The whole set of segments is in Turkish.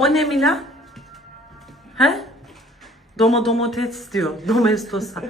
O ne Mila? He? Doma domates diyor. Domestosa.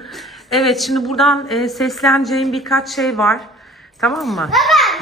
evet şimdi buradan e, sesleneceğim birkaç şey var. Tamam mı?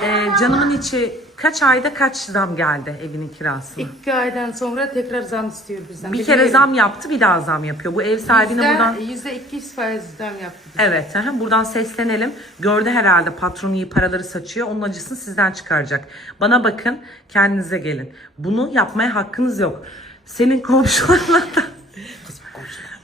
Evet. canımın içi kaç ayda kaç zam geldi evinin kirasına? İki aydan sonra tekrar zam istiyor bizden. Bir kere zam yaptı bir daha zam yapıyor. Bu ev sahibine buradan... Yüzde iki faiz zam yaptı. bize. Evet, aha, buradan seslenelim. Gördü herhalde patronu iyi paraları saçıyor. Onun acısını sizden çıkaracak. Bana bakın, kendinize gelin. Bunu yapmaya hakkınız yok. Senin komşularla da...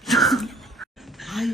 Ay!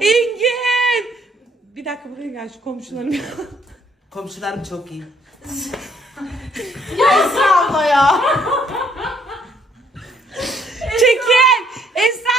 Engin! Bir şu komşularım. Komşularım çok iyi. Abla ya. Çekil! Esra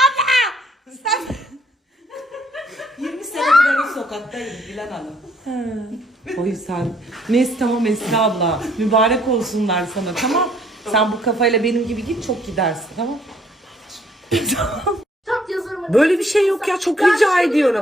20 senedir ben o sokaktayım Dilan Hanım. O yüzden neyse tamam Esra abla. Mübarek olsunlar sana tamam. Sen bu kafayla benim gibi git çok gidersin tamam. Yazarım. Böyle bir şey yok ya çok rica ediyorum.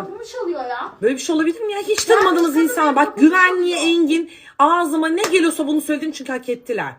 Ya. Böyle bir şey olabilir mi ya? Hiç tanımadığımız insana bak güvenliğe engin ağzıma ne geliyorsa bunu söyledin çünkü hak ettiler.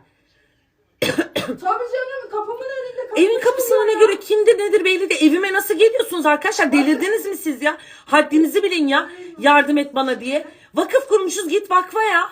Tabii canım kapımın önünde kapı Evin kapısına ne göre kimde nedir belli de evime nasıl geliyorsunuz arkadaşlar? Delirdiniz mi siz ya? Haddinizi bilin ya. Yardım et bana diye. Vakıf kurmuşuz git vakfa ya.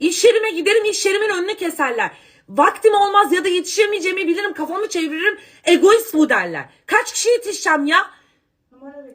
İş yerime giderim iş yerimin önüne keserler. Vaktim olmaz ya da yetişemeyeceğimi bilirim kafamı çeviririm egoist bu derler. Kaç kişi yetişeceğim ya?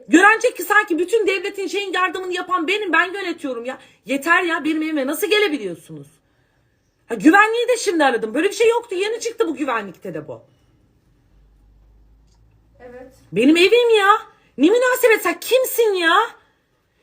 Görenecek ki sanki bütün devletin şeyin yardımını yapan benim ben yönetiyorum ya. Yeter ya benim evime nasıl gelebiliyorsunuz? Ha, güvenliği de şimdi aradım. Böyle bir şey yoktu. Yeni çıktı bu güvenlikte de bu. Evet. Benim evim ya. Ne münasebet sen kimsin ya?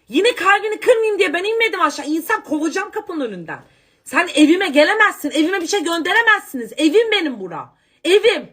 Yine kalbini kırmayayım diye ben inmedim aşağı. İnsan kovacağım kapının önünden. Sen evime gelemezsin. Evime bir şey gönderemezsiniz. Evim benim bura. Evim.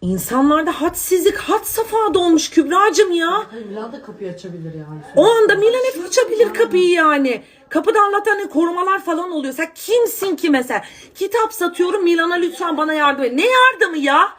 İnsanlarda hadsizlik, had safhada olmuş Kübra'cığım ya. Milan da kapıyı açabilir yani. O anda Milan hep açabilir kapıyı yani. Kapıda Allah'tan hani korumalar falan oluyor. Sen kimsin ki mesela? Kitap satıyorum Milan'a lütfen bana yardım et. Ne yardımı ya?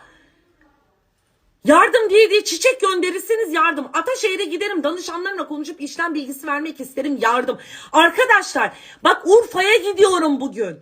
Yardım diye diye çiçek gönderirseniz yardım. Ataşehir'e giderim danışanlarımla konuşup işlem bilgisi vermek isterim yardım. Arkadaşlar bak Urfa'ya gidiyorum bugün.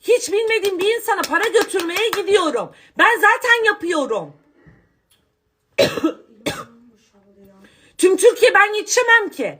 Hiç bilmediğim bir insana para götürmeye gidiyorum. Ben zaten yapıyorum. Tüm Türkiye ben yetişemem ki.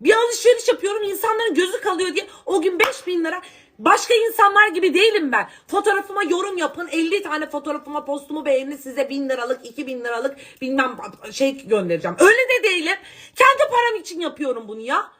Bir alışveriş yapıyorum insanların gözü kalıyor diye o gün 5000 lira başka insanlar gibi değilim ben. Fotoğrafıma yorum yapın 50 tane fotoğrafıma postumu beğenin size 1000 liralık 2000 liralık bilmem şey göndereceğim. Öyle de değilim. Kendi param için yapıyorum bunu ya.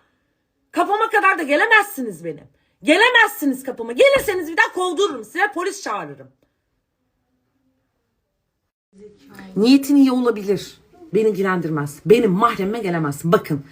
Kapıma kadar da gelemezsiniz benim. Gelemezsiniz kapıma. Gelirseniz bir daha kovdururum size polis çağırırım. Niyetin iyi olabilir. Beni ilgilendirmez. Benim mahremime gelemezsin. Bakın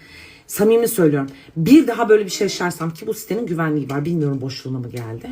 samimi söylüyorum. Bir daha böyle bir şey yaşarsam ki bu sitenin güvenliği var. Bilmiyorum boşluğuna mı geldi.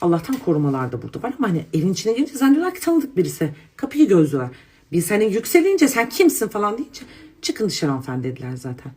Allah'tan korumalar da burada var ama hani evin içine girince zannediyorlar ki tanıdık birisi. Kapıyı gözlüyorlar. Biz senin yükselince sen kimsin falan deyince çıkın dışarı hanımefendi dediler zaten.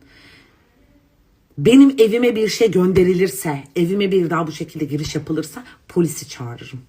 Benim evime bir şey gönderilirse, evime bir daha bu şekilde giriş yapılırsa polisi çağırırım.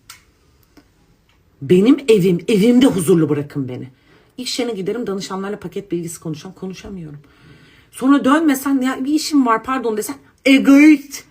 Benim evim, evimde huzurlu bırakın beni. İş yerine giderim danışanlarla paket bilgisi konuşacağım, konuşamıyorum. Sonra dönmesen ya bir işim var pardon desen egoist.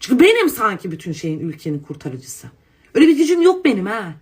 Çünkü benim sanki bütün şeyin ülkenin kurtarıcısı. Öyle bir gücüm yok benim ha.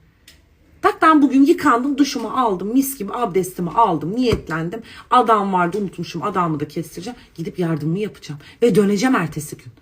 Bak ben bugün yıkandım, duşumu aldım, mis gibi abdestimi aldım, niyetlendim. Adam vardı unutmuşum, adamı da kestireceğim. Gidip yardımımı yapacağım ve döneceğim ertesi gün.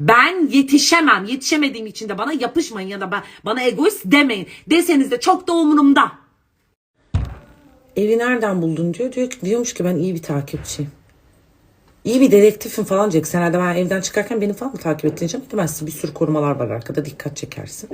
Ben yetişemem. Yetişemediğim için de bana yapışmayın ya da ben, bana egoist demeyin. Deseniz de çok da umurumda. Evi nereden buldun diyor. diyor ki, diyormuş ki ben iyi bir takipçiyim. İyi bir dedektifim falan diyecek. Sen herhalde ben evden çıkarken beni falan mı takip ettireceğim? Demezsin bir sürü korumalar var arkada dikkat çekersin.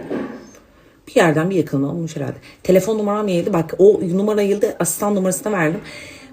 Bir yerden bir yakınma olmuş herhalde. Telefon numaram yayıldı. Bak o numarayı da asistan numarasına verdim.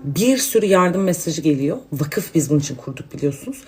Bir sürü yardım mesajı geliyor. Vakıf biz bunun için kurduk biliyorsunuz.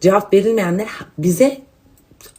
Cevap verilmeyenler bize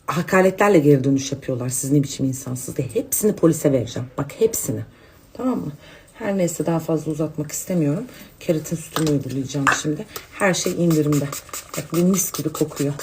hakaretlerle geri dönüş yapıyorlar. Siz ne biçim insansız diye. Hepsini polise vereceğim. Bak hepsini. Tamam mı? Her neyse daha fazla uzatmak istemiyorum. Keratin sütünü uygulayacağım şimdi. Her şey indirimde. Bak bir mis gibi kokuyor.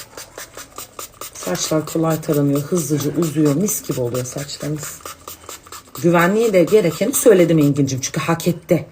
Saçlar kolay taranıyor, hızlıca uzuyor, mis gibi oluyor saçlarınız. Güvenliği de gerekeni söyledim Engin'cim çünkü hak etti.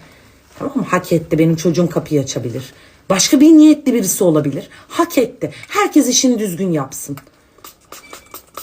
Tamam mı? Hak etti. Benim çocuğum kapıyı açabilir. Başka bir niyetli birisi olabilir. Hak etti. Herkes işini düzgün yapsın.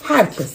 Herkes.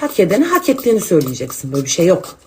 Hak edene hak ettiğini söyleyeceksin. Böyle bir şey yok.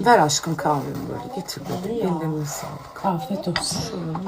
Ver aşkım kahvemi böyle getir böyle. Ellerine sağlık. Afiyet olsun.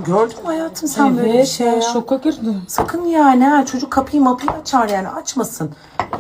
Gördün mü hayatım sen böyle bir şey ya? şoka girdim. Sakın yani ha çocuk kapıyı mapıyı açar yani açmasın.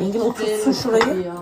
Engin otursun şurayı.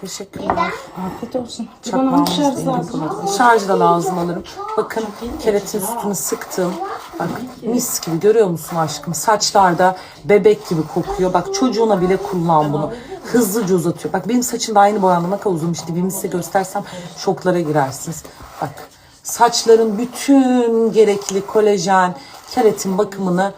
Teşekkürler. Afiyet olsun. Çakmağımız şarj lazım. Şarj da lazım alırım. Bakın keratin sütünü sıktım. Bak mis gibi görüyor musun aşkım? Saçlarda bebek gibi kokuyor. Bak çocuğuna bile kullan bunu. Hızlıca uzatıyor. Bak benim saçım da aynı boyandı. Ne kadar uzunmuş dibimi size göstersem şoklara girersiniz. Bak saçların bütün gerekli kolajen, keratin bakımını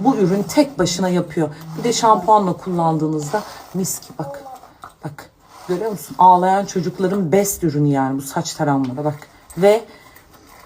bu ürün tek başına yapıyor. Bir de şampuanla kullandığınızda mis gibi bak. Bak görüyor musun? Ağlayan çocukların best ürünü yani bu saç taranmaları bak. Ve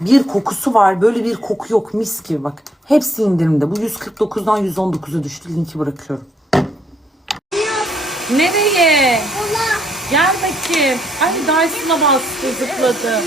bir kokusu var. Böyle bir koku yok mis gibi bak. Hepsi indirimde. Bu 149'dan 119'a düştü. Linki bırakıyorum. Nereye? Gel bakayım. Ay Dyson'a bastı zıpladı.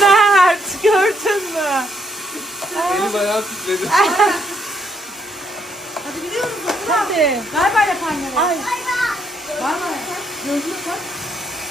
Mert gördün mü? Elim ayağım titredi. Hadi. Ver bay yap annene. Ay.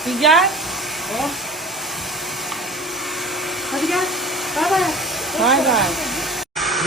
Bir gel. Hadi gel. Bay bay. Bay bay.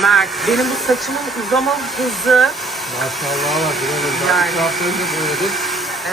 Mert benim bu saçımın uzama hızı. Maşallah var. Bilemedim. Yani. iki hafta önce boyadım.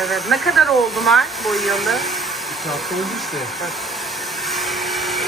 Evet ne kadar oldu Mert boyayalı? İki hafta oldu işte.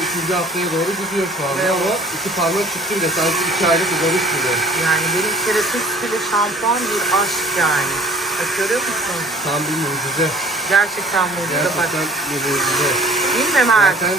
Üçüncü haftaya doğru gidiyor şu anda ama iki parmak çıktı bile. Sanki iki aylık uzamış gibi. Yani benim keratin stili şampuan bir aşk yani. Bak görüyor musun? Tam bir mucize. Gerçekten mucize bak. Gerçekten bir mucize. Değil mi Mert? Zaten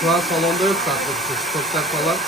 şu an salonda yok saklı bir şey. Stoklar falan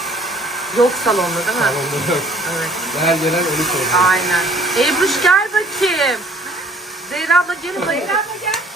Yok salonda değil mi? salonda yok. Evet. Her gelen onu soruyor. Aynen. Ebruş gel bakayım. Zehra abla gelin bakayım.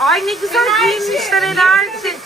Ay ne güzel giyinmişler enerji.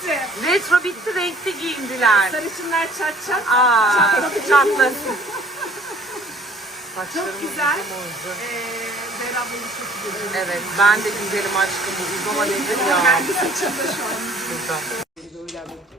Retro bitti renkli giyindiler. Sarışınlar çat çat. Aa, çatlasın. Çok güzel. Ee, Zehra ablanın çok güzel. Evet ben de güzelim aşkım bu uzama nedir ya. Kendi saçımda şu an.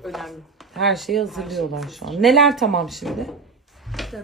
Güzel. Her şeyi hazırlıyorlar şu an. Neler tamam şimdi?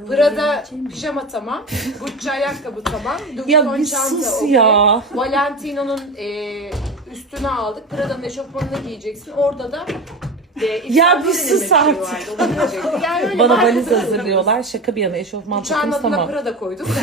Prada pijama tamam. Gucci ayakkabı tamam. Louis Ya Vuitton bir çanta sus okey. ya. Valentino'nun e, üstüne aldık. Prada'nın eşofmanını giyeceksin. Orada da e, Ya İstanbul bir sus artık. vardı, onu diyecektim. Yani öyle Bana marka valiz hazırlıyorlar. Şaka bir yana eşofman Uçağın takımız adına tamam. Prada koyduk.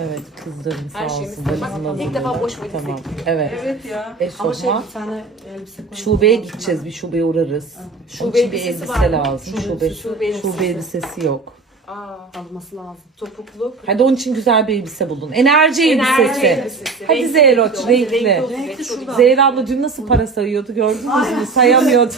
Evet kızlarım sağ Her olsun. şeyimiz valizimi tamam. İlk defa boş valiz Tamam. Evet. Evet ya. Eşofman. bir tane elbise koy. Şubeye gideceğiz. Bir şubeye uğrarız. Şube Şube bir elbisesi elbise var mı? lazım. Şube- Şube, şube elbisesi. yok. Aa, Alması lazım. topuklu. Hadi onun için güzel bir elbise bulun. Enerji, Enerji elbisesi. elbisesi. Hadi Renkli Zeyroç olsun, renkli. olsun, retro bir- Zehra abla dün nasıl para sayıyordu gördünüz mü? Sayamıyordu.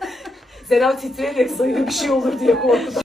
Zera titreyerek sayıyor bir şey olur diye korkudan.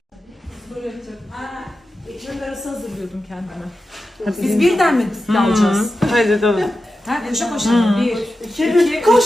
Ekmek arası hazırlıyordum kendime. Biz birden mi alacağız? Hadi tamam. Ha, koşa koşa. Bir, iki, iki. Koş.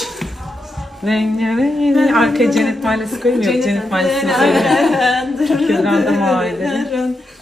Arkaya Cennet Mahallesi koyayım yok. Cennet Mahallesi'ni koyayım. Kürganda mahalle.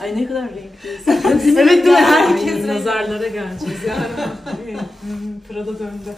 Ay ne kadar renkliyiz. evet değil mi? Herkes nazarlara geleceğiz. Yani hmm, Prada döndü.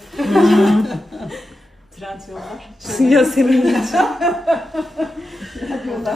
Trend yollar. Ya senin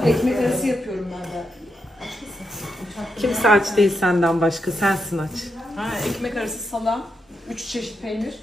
Ekmek arası yapıyorum ben de. Kimse aç değil senden başka. Sensin aç. Ha, ekmek arası salam. Üç çeşit peynir.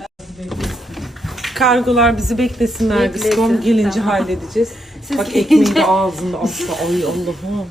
Kargolar bizi beklesinler. Biz kom gelince halledeceğiz. Bak ekmeği de ağzında asla. Ay Allah'ım.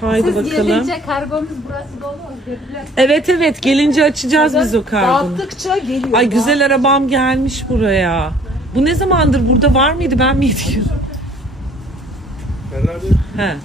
Haydi bakalım. kargomuz burası dolu. Evet evet gelince açacağız biz o kargonu. Dağıttıkça geliyor. Ay güzel arabam gelmiş buraya. Bu ne zamandır burada var mıydı ben mi yediyorum? Ferrari He.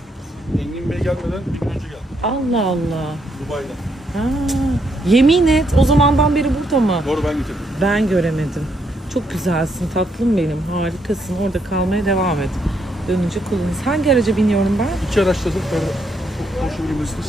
Bey gelmeden bir gün önce geldi. Allah Allah. Dubai'den. Ha. Yemin et o zamandan beri burada mı? Doğru ben getirdim. Ben göremedim. Çok güzelsin tatlım benim. Harikasın. Orada kalmaya devam et. Dönünce kullanırız. Hangi araca biniyorum ben? İki araçladım. Çok konuşabilirsiniz.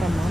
Tamam.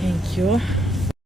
Thank you.